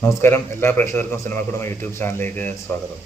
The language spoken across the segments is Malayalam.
നമസ്കാരം. എല്ലാ പ്രേക്ഷകർക്കും സിനിമ കുടുംബ യൂട്യൂബ് ചാനലിലേക്ക് സ്വാഗതം.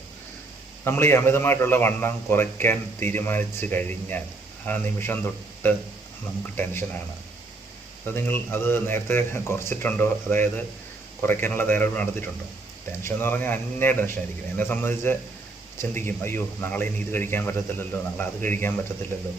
നമ്മൾ ഈ അമിതമായിട്ടുള്ള വണ്ണം കുറയ്ക്കാൻ തീരുമാനിച്ചു കഴിഞ്ഞാൽ ആ നിമിഷം തൊട്ട് നമുക്ക് ടെൻഷനാണ് അത് നിങ്ങൾ അത് നേരത്തെ കുറച്ചിട്ടുണ്ടോ? അതായത് കുറയ്ക്കാനുള്ള തയ്യാറെടുപ്പ് നടത്തിയിട്ടുണ്ടോ? ടെൻഷൻ എന്ന് പറഞ്ഞാൽ അന്യ ടെൻഷനായിരിക്കും എന്നെ സംബന്ധിച്ച് ചിന്തിക്കും അയ്യോ നാളെ ഇനി ഇത് കഴിക്കാൻ പറ്റത്തില്ലല്ലോ നാളെ അത് കഴിക്കാൻ പറ്റത്തില്ലല്ലോ.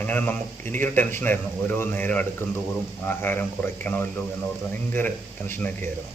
അങ്ങനെ നമുക്ക് എനിക്കൊരു ടെൻഷനായിരുന്നു ഓരോ നേരം അടുക്കും തോറും ആഹാരം കുറയ്ക്കണമല്ലോ എന്നോർത്ത് ഭയങ്കര ടെൻഷനൊക്കെ ആയിരുന്നു.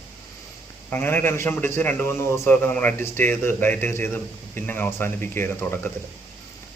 അങ്ങനെ ടെൻഷൻ പിടിച്ച് രണ്ട് മൂന്ന് ദിവസമൊക്കെ നമ്മൾ അഡ്ജസ്റ്റ് ചെയ്ത് ഡയറ്റ് ചെയ്ത് പിന്നെ അവസാനിപ്പിക്കുകയായിരുന്നു തുടക്കത്തിൽ.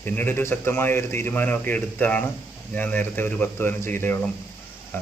പിന്നീട് ഒരു ശക്തമായ ഒരു തീരുമാനമൊക്കെ എടുത്താണ് ഞാൻ നേരത്തെ ഒരു പത്ത് പതിനഞ്ച് കിലോയോളം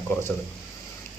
കുറച്ചത്.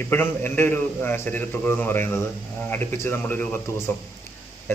ഇപ്പോഴും എന്റെ ഒരു ശരീരപ്രകൃതം എന്ന് പറയുന്നത് അടുപ്പിച്ച് നമ്മളൊരു പത്ത് ദിവസം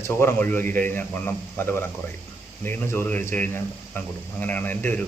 ചോറം ഒഴിവാക്കി കഴിഞ്ഞാൽ വണ്ണം നല്ലപോലെ കുറയും. വീണ്ടും ചോറ് കഴിച്ചു കഴിഞ്ഞാൽ വണ്ണം കൂടും. അങ്ങനെയാണ് എന്റെ ഒരു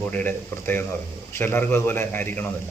ബോഡിയുടെ പ്രത്യേകത എന്ന് പറയുന്നത്. പക്ഷെ എല്ലാവർക്കും അതുപോലെ ആയിരിക്കണമെന്നില്ല.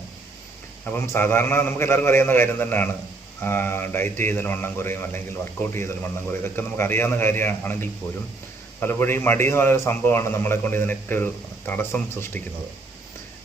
അപ്പം സാധാരണ നമുക്ക് എല്ലാവർക്കും അറിയാവുന്ന കാര്യം തന്നെയാണ്. ഡയറ്റ് ചെയ്തതിന് വണ്ണം കുറയും അല്ലെങ്കിൽ വർക്കൗട്ട് ചെയ്തതിന് വണ്ണം കുറയും. ഇതൊക്കെ നമുക്ക് അറിയാവുന്ന കാര്യമാണെങ്കിൽ പോലും പലപ്പോഴും ഈ മടി എന്ന് പറയുന്ന സംഭവമാണ് നമ്മളെ കൊണ്ട് ഇതിനൊക്കെ ഒരു തടസ്സം സൃഷ്ടിക്കുന്നത്.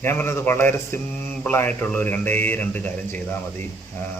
ഞാൻ പറഞ്ഞത് വളരെ സിമ്പിളായിട്ടുള്ള ഒരു രണ്ടേ രണ്ട് കാര്യം ചെയ്താൽ മതി.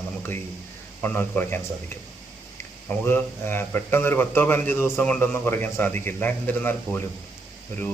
നമുക്ക് ഈ വണ്ണമൊക്കെ കുറയ്ക്കാൻ സാധിക്കും. നമുക്ക് പെട്ടെന്നൊരു പത്തോ പതിനഞ്ച് ദിവസം കൊണ്ടൊന്നും കുറയ്ക്കാൻ സാധിക്കില്ല. എന്നിരുന്നാൽ പോലും ഒരു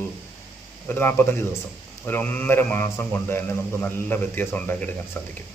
ഒരു നാൽപ്പത്തഞ്ച് ദിവസം ഒരു ഒന്നര മാസം കൊണ്ട് തന്നെ നമുക്ക് നല്ല വ്യത്യാസം ഉണ്ടാക്കിയെടുക്കാൻ സാധിക്കും.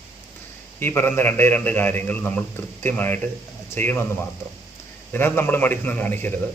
ഈ പറയുന്ന രണ്ടേ രണ്ട് കാര്യങ്ങൾ നമ്മൾ കൃത്യമായിട്ട് ചെയ്യണമെന്ന് മാത്രം. ഇതിനകത്ത് നമ്മൾ മടിയൊന്നും കാണിക്കരുത്.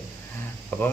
അപ്പം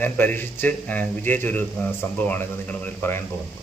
ഞാൻ പരീക്ഷിച്ച് വിജയിച്ചൊരു സംഭവമാണ് ഇന്ന് നിങ്ങളുടെ മുന്നിൽ പറയാൻ പോകുന്നത്.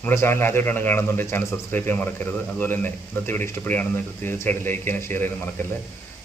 നമ്മുടെ ചാനൽ ആദ്യമായിട്ടാണ് കാണുന്നുണ്ടെങ്കിൽ ചാനൽ സബ്സ്ക്രൈബ് ചെയ്യാൻ മറക്കരുത്. അതുപോലെ തന്നെ ഇന്നത്തെ വീഡിയോ ഇഷ്ടപ്പെടുകയാണെന്ന് തീർച്ചയായിട്ടും ലൈക്ക് ചെയ്യാനും ഷെയർ ചെയ്യാനും മറക്കല്ലേ?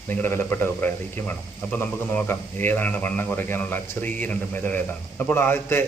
നിങ്ങളുടെ വിലപ്പെട്ട അഭിപ്രായം അറിയിക്കും വേണം. അപ്പോൾ നമുക്ക് നോക്കാം ഏതാണ് വണ്ണം കുറയ്ക്കാനുള്ള ചെറിയ രണ്ട് മേഖല ഏതാണ്? അപ്പോൾ ആദ്യത്തെ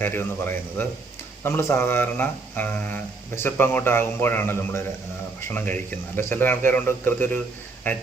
കാര്യം എന്ന് പറയുന്നത് നമ്മൾ സാധാരണ വിശപ്പങ്ങോട്ടാകുമ്പോഴാണ് നമ്മൾ ഭക്ഷണം കഴിക്കുന്നത്. അല്ല ചില ആൾക്കാരുണ്ട് കൃത്യൊരു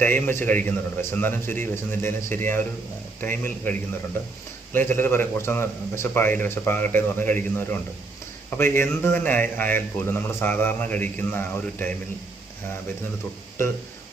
ടൈം വെച്ച് കഴിക്കുന്നവരുണ്ട്. വിശന്നാലും ശരി വിശന്നില്ലെങ്കിലും ശരി ആ ഒരു ടൈമിൽ കഴിക്കുന്നവരുണ്ട്. അല്ലെങ്കിൽ ചിലർ പറയും കുറച്ചൊന്ന് വിശപ്പായില്ല വിശപ്പാകട്ടെ എന്ന് പറഞ്ഞ് കഴിക്കുന്നവരുണ്ട് അപ്പോൾ എന്ത് തന്നെ ആയാൽ പോലും നമ്മൾ സാധാരണ കഴിക്കുന്ന ആ ഒരു ടൈമിൽ വരുന്നതിന് തൊട്ട്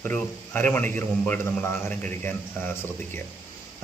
ഒരു അരമണിക്കൂർ മുമ്പായിട്ട് നമ്മൾ ആഹാരം കഴിക്കാൻ ശ്രദ്ധിക്കുക.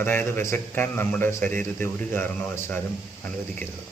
അതായത് വിശക്കാൻ നമ്മുടെ ശരീരത്തെ ഒരു കാരണവശാലും അനുവദിക്കരുത്.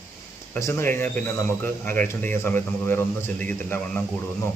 വിശന്ന് കഴിഞ്ഞാൽ പിന്നെ നമുക്ക് ആ കഴിച്ചുകൊണ്ടിരിക്കുന്ന സമയത്ത് നമുക്ക് വേറെ ഒന്നും ചിന്തിക്കത്തില്ല വണ്ണം കൂടുമെന്നോ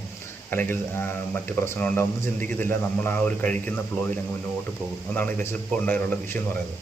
അല്ലെങ്കിൽ മറ്റ് പ്രശ്നം ഉണ്ടാകും ഒന്നും ചിന്തിക്കത്തില്ല നമ്മൾ ആ ഒരു കഴിക്കുന്ന ഫ്ലോയിൽ അങ്ങ് മുന്നോട്ട് പോകും. അതാണ് ഈ വിശപ്പ് ഉണ്ടായുള്ള വിഷയം എന്ന് പറയുന്നത്.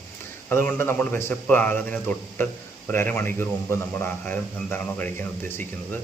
അതുകൊണ്ട് നമ്മൾ വിശപ്പ് ആകുന്നതിന് തൊട്ട് ഒരു അരമണിക്കൂർ മുമ്പ് നമ്മുടെ ആഹാരം എന്താണോ കഴിക്കാൻ ഉദ്ദേശിക്കുന്നത്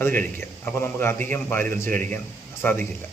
അത് കഴിക്കുക. അപ്പോൾ നമുക്ക് അധികം വാരി വലിച്ച് കഴിക്കാൻ സാധിക്കില്ല.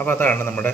അപ്പോൾ അതാണ് നമ്മുടെ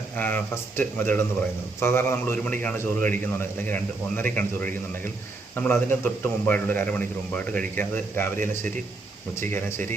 ഫസ്റ്റ് മെത്തേഡ് എന്ന് പറയുന്നത്. സാധാരണ നമ്മൾ ഒരു മണിക്കാണ് ചോറ് കഴിക്കുന്നുണ്ടെങ്കിൽ അല്ലെങ്കിൽ രണ്ട് ഒന്നരയ്ക്കാണ് ചോറ് കഴിക്കുന്നുണ്ടെങ്കിൽ നമ്മൾ അതിന്റെ തൊട്ട് മുമ്പായിട്ടുള്ള ഒരു അരമണിക്കൂർ മുമ്പായിട്ട് കഴിക്കുക. അത് രാവിലെയാലും ശരി ഉച്ചയ്ക്കായാലും ശരി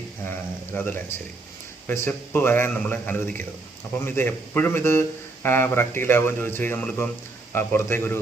രാത്രിയിലായാലും ശരി. വിശപ്പ് വരാൻ നമ്മൾ അനുവദിക്കരുത്. അപ്പം ഇത് എപ്പോഴും ഇത് പ്രാക്ടിക്കലാകുമെന്ന് ചോദിച്ചു കഴിഞ്ഞാൽ നമ്മളിപ്പം പുറത്തേക്കൊരു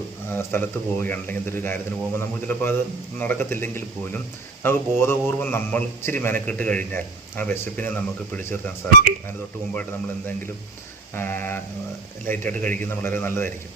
സ്ഥലത്ത് പോവുകയാണ് അല്ലെങ്കിൽ എന്തൊരു കാര്യത്തിന് പോകുമ്പോൾ നമുക്ക് ചിലപ്പോൾ അത് നടക്കത്തില്ലെങ്കിൽ പോലും നമുക്ക് ബോധപൂർവം നമ്മൾ ഇച്ചിരി മെനക്കെട്ട് കഴിഞ്ഞാൽ ആ വിശപ്പിനെ നമുക്ക് പിടിച്ചു സാധിക്കും. അതിന് തൊട്ട് മുമ്പായിട്ട് നമ്മൾ എന്തെങ്കിലും ലൈറ്റായിട്ട് കഴിക്കുന്നത് വളരെ നല്ലതായിരിക്കും.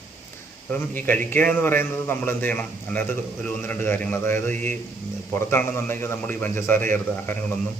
അപ്പം ഈ കഴിക്കുക എന്ന് പറയുന്നത് നമ്മൾ എന്ത് ചെയ്യണം? അല്ലാത്ത ഒരു ഒന്ന് രണ്ട് കാര്യങ്ങൾ. അതായത് ഈ പുറത്താണെന്നുണ്ടെങ്കിൽ നമ്മൾ ഈ പഞ്ചസാര ചേർത്ത ആഹാരങ്ങളൊന്നും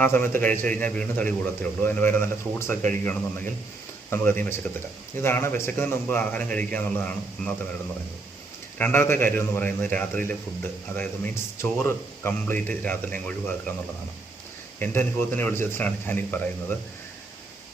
ആ സമയത്ത് കഴിച്ചു കഴിഞ്ഞാൽ വീണ്ടും തടി കൂടത്തേ ഉള്ളൂ. അതിന് വേറെ നല്ല ഫ്രൂട്ട്സ് ഒക്കെ കഴിക്കുകയാണെന്നുണ്ടെങ്കിൽ നമുക്കധികം വിശക്കത്തില്ല. ഇതാണ് വിശക്കുന്നതിന് മുമ്പ് ആഹാരം കഴിക്കുക എന്നുള്ളതാണ് ഒന്നാമത്തെ കാര്യം എന്ന് പറയുന്നത്. രണ്ടാമത്തെ കാര്യം എന്ന് പറയുന്നത് രാത്രിയിലെ ഫുഡ് അതായത് മീൻസ് ചോറ് കംപ്ലീറ്റ് രാത്രി ഞങ്ങൾ ഒഴിവാക്കുക എന്നുള്ളതാണ്. എന്റെ അനുഭവത്തിന്റെ വെളിച്ചത്തിലാണ് ഞാനീ പറയുന്നത്.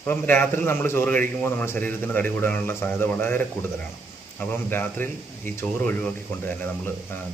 അപ്പം രാത്രി നമ്മൾ ചോറ് കഴിക്കുമ്പോൾ നമ്മുടെ ശരീരത്തിന് തടി കൂടാനുള്ള സാധ്യത വളരെ കൂടുതലാണ്. അപ്പം രാത്രിയിൽ ഈ ചോറ് ഒഴിവാക്കിക്കൊണ്ട് തന്നെ നമ്മൾ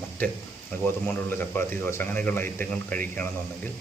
മറ്റ് ഗോതമ്പ് കൊണ്ടുള്ള ചപ്പാത്തി ദോശ അങ്ങനെയൊക്കെയുള്ള ഐറ്റങ്ങൾ കഴിക്കുകയാണെന്നുണ്ടെങ്കിൽ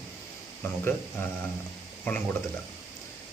നമുക്ക് വണ്ണം കൂടത്തില്ല.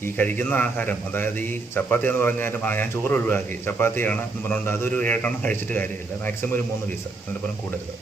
ഈ കഴിക്കുന്ന ആഹാരം അതായത് ഈ ചപ്പാത്തി എന്ന് പറഞ്ഞാലും ആ ഞാൻ ചോറ് ഒഴിവാക്കി ചപ്പാത്തിയാണ് എന്ന് പറഞ്ഞുകൊണ്ട് അതൊരു ഏഴെണ്ണം കഴിച്ചിട്ട് കാര്യമില്ല. മാക്സിമം ഒരു മൂന്ന് പീസ് അതിനപ്പുറം കൂടരുത്.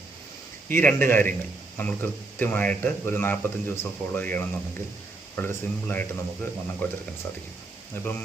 ഈ രണ്ട് കാര്യങ്ങൾ നമ്മൾ കൃത്യമായിട്ട് ഒരു നാൽപ്പത്തഞ്ച് ദിവസം ഫോളോ ചെയ്യണമെന്നുണ്ടെങ്കിൽ വളരെ സിമ്പിളായിട്ട് നമുക്ക് വണ്ണം കുറച്ചെടുക്കാൻ സാധിക്കും. ഇപ്പം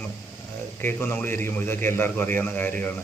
കേൾക്കുമ്പോൾ നമ്മൾ വിചാരിക്കുമ്പോൾ ഇതൊക്കെ എല്ലാവർക്കും അറിയാവുന്ന കാര്യമാണ്.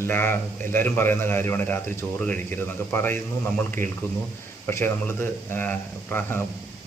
എല്ലാ എല്ലാവരും പറയുന്ന കാര്യമാണ് രാത്രി ചോറ് കഴിക്കരുത് എന്നൊക്കെ പറയുന്നു നമ്മൾ കേൾക്കുന്നു. പക്ഷേ നമ്മളിത്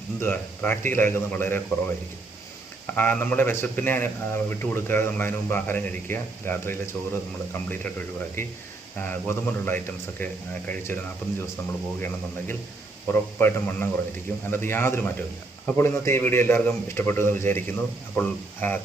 എന്തുവാ പ്രാക്ടിക്കലാക്കുന്നത് വളരെ കുറവായിരിക്കും. നമ്മുടെ വിശപ്പിനെ വിട്ടു കൊടുക്കാതെ വിട്ടുകൊടുക്കാതെ നമ്മൾ അതിന് മുമ്പ് ആഹാരം കഴിക്കുക. രാത്രിയിലെ ചോറ് നമ്മൾ കംപ്ലീറ്റ് ആയിട്ട് ഒഴിവാക്കി ഗോതമ്പുകൊണ്ടുള്ള ഐറ്റംസൊക്കെ കഴിച്ചൊരു നാൽപ്പത്തഞ്ച് ദിവസം നമ്മൾ പോവുകയാണെന്നുണ്ടെങ്കിൽ ഉറപ്പായിട്ടും വണ്ണം കുറഞ്ഞിരിക്കും. അതിനകത്ത് യാതൊരു മാറ്റവുമില്ല. അപ്പോൾ ഇന്നത്തെ ഈ വീഡിയോ എല്ലാവർക്കും ഇഷ്ടപ്പെട്ടു എന്ന് വിചാരിക്കുന്നു. അപ്പോൾ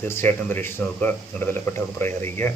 തീർച്ചയായിട്ടും പരീക്ഷിച്ച് നോക്കുക. നിങ്ങളുടെ വിലപ്പെട്ട അഭിപ്രായം അറിയിക്കുക.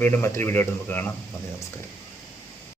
വീണ്ടും മറ്റൊരു വീഡിയോ ആയിട്ട് നമുക്ക് കാണാം. നന്ദി നമസ്കാരം.